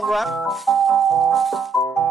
bother that.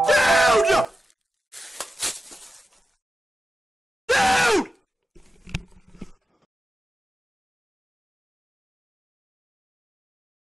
Dude! Dude!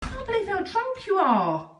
I can't believe how drunk you are.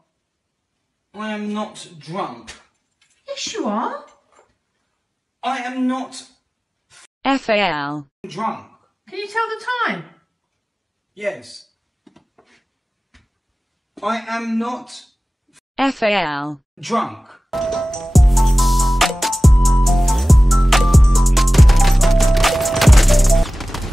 I am not drunk. Yes, you are. I am not FAL. drunk. Can you tell the time? Yes. I am not FAL. drunk.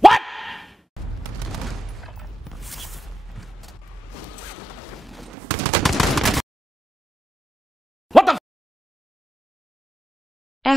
What? What the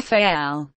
FAL.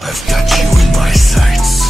I've got you in my sights.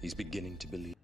He's beginning to believe.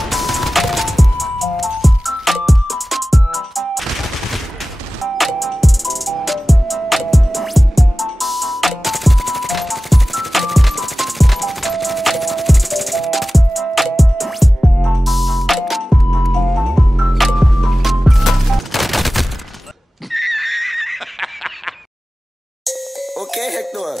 Okay, Hector.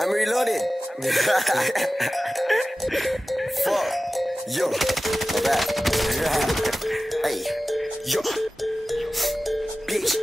I'm reloaded. Fuck. Yo. My bad. hey. Yo. Bitch.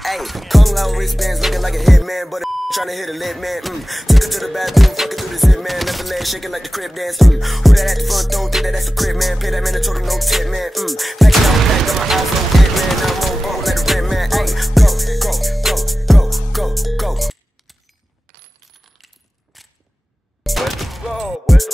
hey. Kung Lao wristbands looking like a hitman, but a trying to hit a lit man. Mm. Took her to the bathroom, fucking through the zip man. Left the leg shaking like the crib dance. Mm. Who that at the front door? Think that that's a crib man. Pay that man a total no tip man. Mm. Pack it out, pack got my on hit man.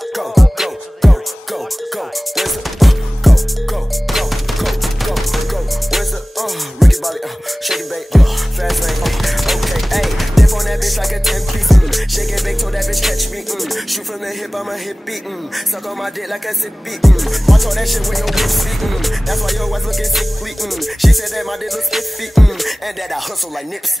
Go, go, go, go, go, go. Where's the uh, go, go, go, go, go, go? Where's the uh Ricky Bobby uh shaking bait uh fast lane uh, okay hey dip on that bitch like a ten piece mm. shake and bake told that bitch catch me mm. shoot from the hip I'm a hip beat mm. suck on my dick like a zip beat mm. watch all that shit with your whip feet mm. that's why your wife looking sickly mm. she said that my dick looks iffy mm. and that I hustle like nips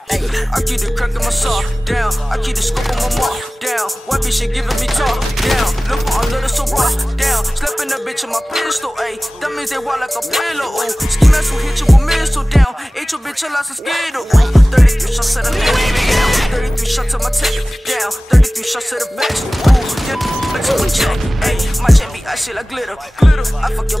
hey I keep the crack in my sock down. I keep the scope on my mark down. White bitch shit giving me talk down. Look of the so rock down. Slapping the bitch in my pistol, ayy. That means they wild like a pillow, ooh. Ski mask will hit you with missile down. Ate your bitch a lot of skittle, ooh. 33 shots at the head, down. 33 shots to my tape, down. 33 shots to the back, ooh. Yeah, bitch on my check, ayy. My chain be icy like glitter, glitter. I fuck your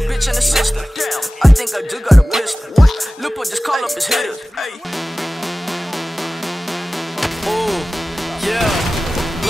bitch in the system, down. I think I do got a blister. Lupo just call up his hitter, ayy.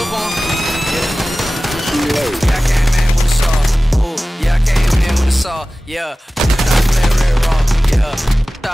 Yeah. I came in with a saw. Ooh, yeah, I came in with a saw. Yeah. Flare red raw. Yeah.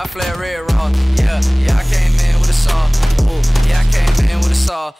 Flare red raw. Yeah. Yeah, I came in with a saw. Ooh, yeah, I came in with a saw.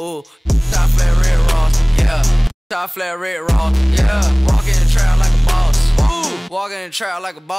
Ooh, flare red raw. Yeah. Flare red raw. Yeah. Walk in the trap like a boss. Ooh, walk in the trap like a boss.